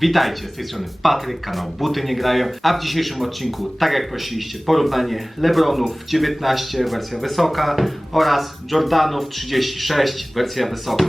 Witajcie, z tej strony Patryk, kanał Buty Nie Grają, a w dzisiejszym odcinku, tak jak prosiliście, porównanie Lebronów 19, wersja wysoka oraz Jordanów 36, wersja wysoka.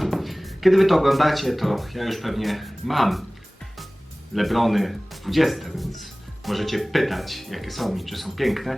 Kiedy wy to oglądacie, to ja już pewnie mam Lebrony 20, więc możecie pytać, jakie są i czy są piękne.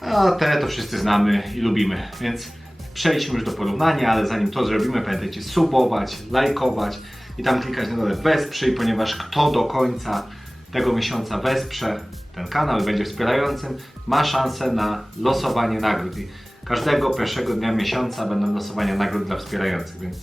A te to wszyscy znamy i lubimy, więc przejdźmy już do porównania, ale zanim to zrobimy, pamiętajcie subować, lajkować i tam klikać na dole wesprzyj, ponieważ kto do końca tego miesiąca wesprze ten kanał i będzie wspierającym, ma szansę na losowanie nagród. I każdego pierwszego dnia miesiąca będą losowania nagród dla wspierających, więc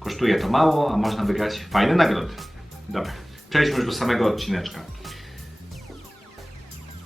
kosztuje to mało, a można wygrać fajne nagrody. Dobra, przejdźmy już do samego odcineczka.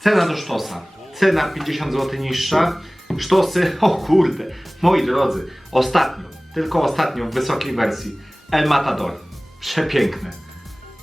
Cena do sztosa. Cena 50 zł niższa. Sztosy, o kurde, moi drodzy, ostatnio, tylko ostatnio w wysokiej wersji El Matador. Przepiękne.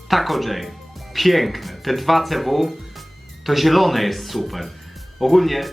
Taco J. Piękne. Te dwa CW, to zielone jest super. Ogólnie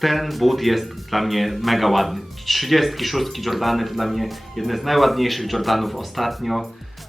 ten but jest dla mnie mega ładny. 36 Jordany to dla mnie jedne z najładniejszych Jordanów ostatnio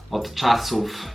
od czasów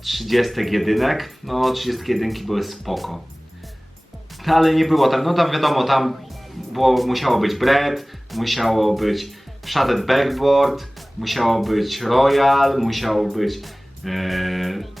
30 jedynek. No 30 jedynki były spoko. Ale nie było tam, no tam wiadomo, tam było, musiało być bread, musiało być shaded backboard, musiało być royal, musiało być e,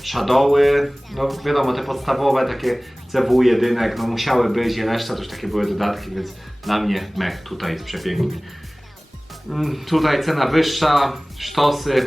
shadowy, no wiadomo, te podstawowe takie CW jedynek, no musiały być i reszta to już takie były dodatki, więc dla mnie mech tutaj jest przepiękny. Mm, Tutaj cena wyższa, sztosy,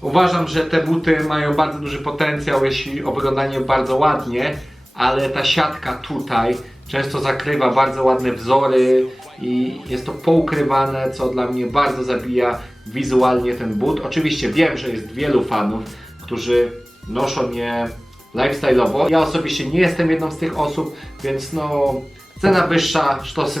Uważam, że te buty mają bardzo duży potencjał, jeśli o wyglądanie bardzo ładnie, ale ta siatka tutaj często zakrywa bardzo ładne wzory i jest to poukrywane, co dla mnie bardzo zabija wizualnie ten but. Oczywiście wiem, że jest wielu fanów, którzy noszą je lifestyle'owo. Ja osobiście nie jestem jedną z tych osób, więc no cena wyższa, sztosy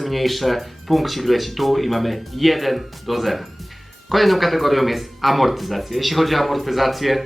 mniejsze, punkcik leci tu i mamy 1 do 0. Kolejną kategorią jest amortyzacja. Jeśli chodzi o amortyzację,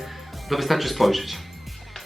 to wystarczy spojrzeć.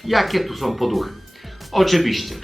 Jakie tu są poduchy? Oczywiście,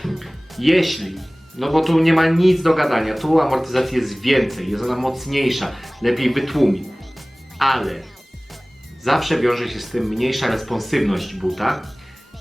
jeśli, no bo tu nie ma nic do gadania, tu amortyzacji jest więcej, jest ona mocniejsza, lepiej wytłumi, ale zawsze wiąże się z tym mniejsza responsywność buta,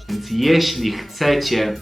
więc jeśli chcecie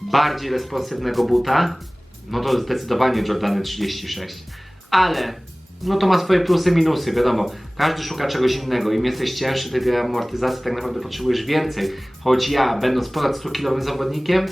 bardziej responsywnego buta, no to zdecydowanie Jordany 36. Ale no to ma swoje plusy, minusy, wiadomo. Każdy szuka czegoś innego. Im jesteś cięższy, tej amortyzacji tak naprawdę potrzebujesz więcej. Choć ja, będąc ponad 100-kilowym zawodnikiem,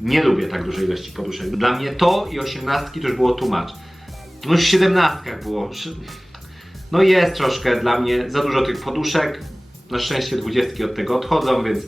nie lubię tak dużej ilości poduszek. Dla mnie to i 18 to już było tłumacz. No w 17 było. No jest troszkę dla mnie za dużo tych poduszek. Na szczęście 20 od tego odchodzą, więc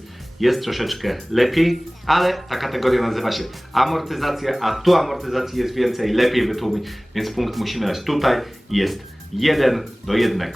jest troszeczkę lepiej, ale ta kategoria nazywa się amortyzacja, a tu amortyzacji jest więcej, lepiej wytłumić, więc punkt musimy dać tutaj jest 1 do 1.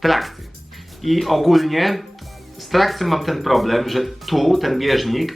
Trakcja. I ogólnie z trakcją mam ten problem, że tu ten bieżnik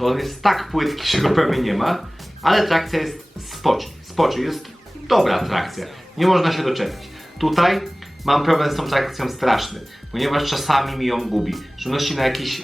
to on jest tak płytki, że go prawie nie ma, ale trakcja jest spoczy, spoczy, jest dobra trakcja, nie można się doczepić. Tutaj mam problem z tą trakcją straszny, ponieważ czasami mi ją gubi. Szczególności na jakichś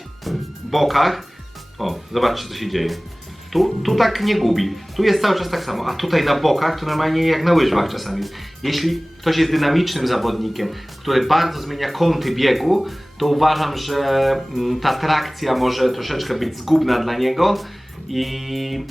bokach, o, zobaczcie co się dzieje. Tu, tu tak nie gubi, tu jest cały czas tak samo, a tutaj na bokach to normalnie jak na łyżwach czasami. Jeśli ktoś jest dynamicznym zawodnikiem, który bardzo zmienia kąty biegu, to uważam, że mm, ta trakcja może troszeczkę być zgubna dla niego i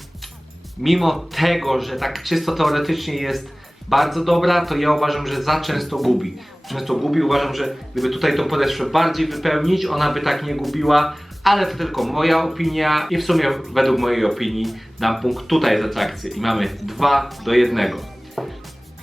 mimo tego, że tak czysto teoretycznie jest bardzo dobra, to ja uważam, że za często gubi. Często gubi, uważam, że gdyby tutaj tą podeszwę bardziej wypełnić, ona by tak nie gubiła, ale to tylko moja opinia i w sumie według mojej opinii dam punkt tutaj za trakcję i mamy 2 do 1.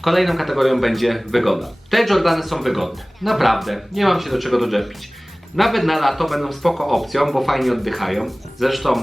Kolejną kategorią będzie wygoda. Te Jordany są wygodne. Naprawdę, nie mam się do czego doczepić. Nawet na lato będą spoko opcją, bo fajnie oddychają. Zresztą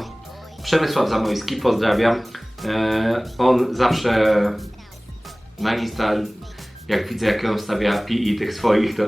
Przemysław Zamojski, pozdrawiam. Eee, on zawsze na Insta, jak widzę jak on stawia pi i tych swoich, to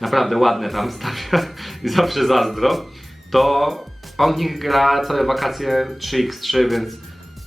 naprawdę ładne tam stawia i zawsze zazdro. To on nich gra całe wakacje 3x3, więc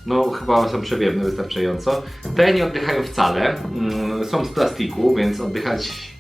no chyba są przewiewne wystarczająco. Te nie oddychają wcale, mm, są z plastiku, więc oddychać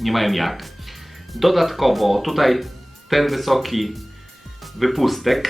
nie mają jak. Dodatkowo tutaj ten wysoki wypustek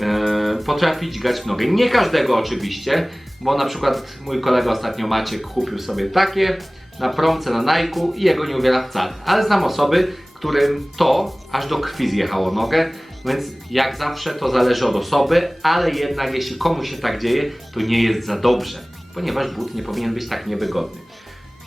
e, potrafi dźgać nogę. Nie każdego oczywiście, bo na przykład mój kolega ostatnio Maciek kupił sobie takie na promce na Nike i jego nie uwiela wcale. Ale znam osoby, którym to aż do krwi zjechało nogę, więc jak zawsze to zależy od osoby, ale jednak jeśli komuś się tak dzieje, to nie jest za dobrze, ponieważ but nie powinien być tak niewygodny.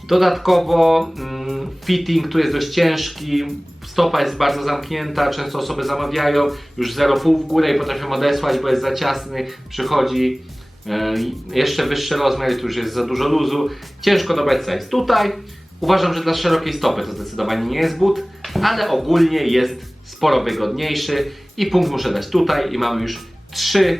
Dodatkowo mm, fitting tu jest dość ciężki, stopa jest bardzo zamknięta, często osoby zamawiają już 0,5 w górę i potrafią odesłać, bo jest za ciasny, przychodzi e, jeszcze wyższy rozmiar i tu już jest za dużo luzu. Ciężko dobrać size. Tutaj uważam, że dla szerokiej stopy to zdecydowanie nie jest but, ale ogólnie jest sporo wygodniejszy i punkt muszę dać tutaj i mamy już 3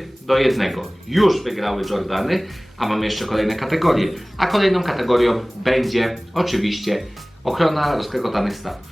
do 1. Już wygrały Jordany, a mamy jeszcze kolejne kategorie. A kolejną kategorią będzie oczywiście ochrona rozklekotanych stawów.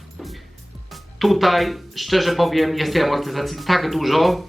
Tutaj, szczerze powiem, jest tej amortyzacji tak dużo,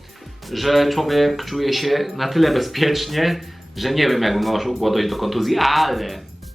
że człowiek czuje się na tyle bezpiecznie, że nie wiem, jakby mogło dojść do kontuzji, ale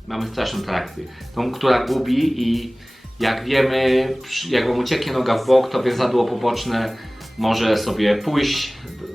mamy straszną trakcję. Tą, która gubi i jak wiemy, jak wam ucieknie noga w bok, to więzadło poboczne może sobie pójść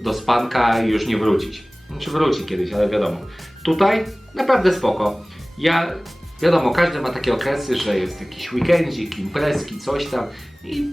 do spanka i już nie wrócić. Znaczy wróci kiedyś, ale wiadomo. Tutaj naprawdę spoko. Ja, wiadomo, każdy ma takie okresy, że jest jakiś weekendzik, imprezki, coś tam i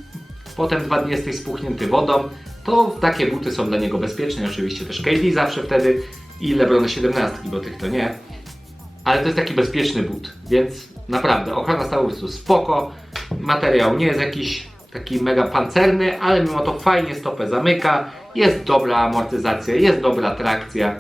potem dwa dni jesteś spuchnięty wodą, to takie buty są dla niego bezpieczne. Oczywiście też KD zawsze wtedy i Lebrony 17, bo tych to nie. Ale to jest taki bezpieczny but, więc naprawdę ochrona stawów jest tu spoko. Materiał nie jest jakiś taki mega pancerny, ale mimo to fajnie stopę zamyka. Jest dobra amortyzacja, jest dobra trakcja.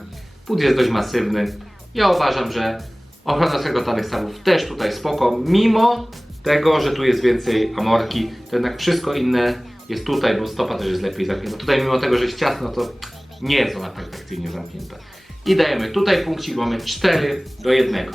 But jest dość masywny. Ja uważam, że ochrona sklekotanych stawów też tutaj spoko, mimo tego, że tu jest więcej amorki, to jednak wszystko inne jest tutaj, bo stopa też jest lepiej zamknięta. Tutaj mimo tego, że jest ciasno, to nie jest ona perfekcyjnie zamknięta. I dajemy tutaj punkcik, mamy 4 do 1.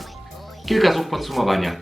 Kilka słów podsumowania.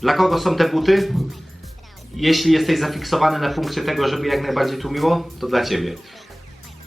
Dla kogo są te buty? Jeśli jesteś zafiksowany na punkcie tego, żeby jak najbardziej tłumiło, to dla Ciebie.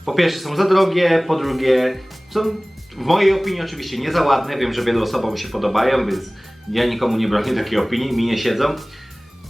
Po pierwsze są za drogie, po drugie są w mojej opinii oczywiście nie za ładne, wiem, że wielu osobom się podobają, więc ja nikomu nie bronię takiej opinii, mi nie siedzą.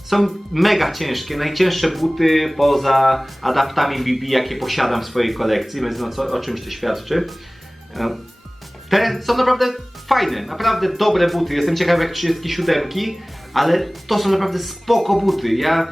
Są mega ciężkie, najcięższe buty poza adaptami BB, jakie posiadam w swojej kolekcji, więc no co, o czymś to świadczy. E, Te są naprawdę fajne, naprawdę dobre buty. Jestem ciekaw jak 37, ale to są naprawdę spoko buty. Ja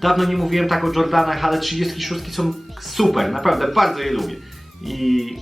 dawno nie mówiłem tak o Jordanach, ale 36 są super, naprawdę bardzo je lubię. I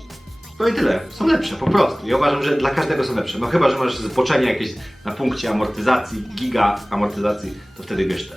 no i tyle, są lepsze po prostu. Ja uważam, że dla każdego są lepsze. No chyba, że masz zboczenie jakieś na punkcie amortyzacji, giga amortyzacji, to wtedy bierz te.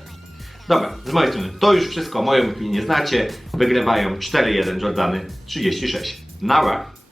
Dobra, z mojej strony to już wszystko. Moją opinię znacie. Wygrywają 4-1 Jordany 36. Nara!